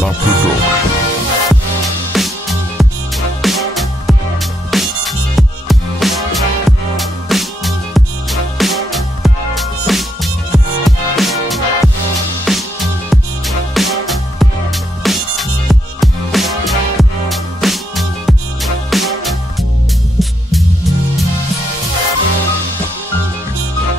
This is Mixla Production.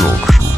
Production.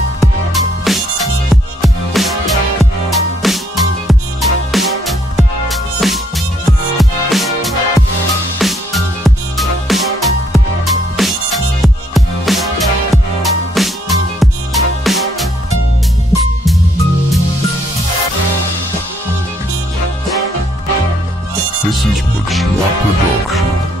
This is Mixla Production.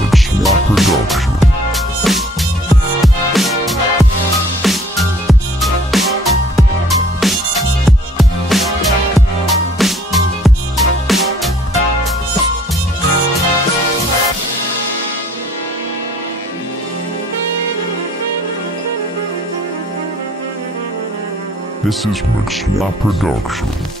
This is Mixla Production.